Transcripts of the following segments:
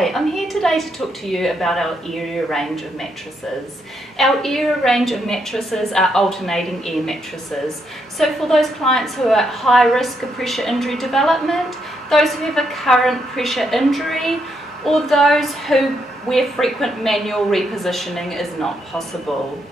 Hi, I'm here today to talk to you about our Aeria range of mattresses. Our Aeria range of mattresses are alternating air mattresses. So for those clients who are at high risk of pressure injury development, those who have a current pressure injury, or those who where frequent manual repositioning is not possible.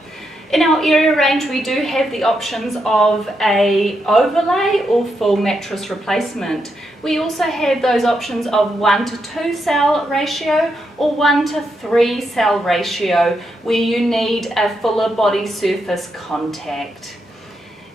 In our Aeria range we do have the options of a overlay or full mattress replacement. We also have those options of 1 to 2 cell ratio or 1 to 3 cell ratio where you need a fuller body surface contact.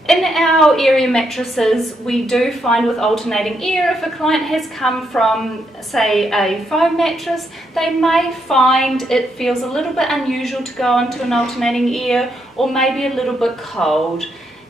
In our Aeria mattresses, we do find with alternating air, if a client has come from, say, a foam mattress, they may find it feels a little bit unusual to go onto an alternating air or maybe a little bit cold,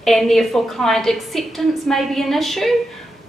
and therefore client acceptance may be an issue.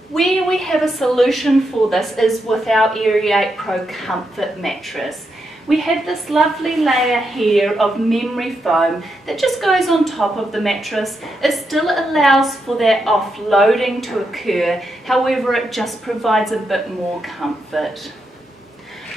Where we have a solution for this is with our Aeria Pro Comfort mattress we have this lovely layer here of memory foam that just goes on top of the mattress. It still allows for that offloading to occur, however it just provides a bit more comfort.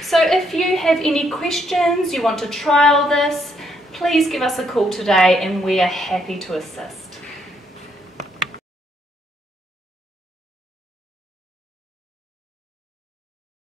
So if you have any questions, you want to trial this, please give us a call today and we are happy to assist.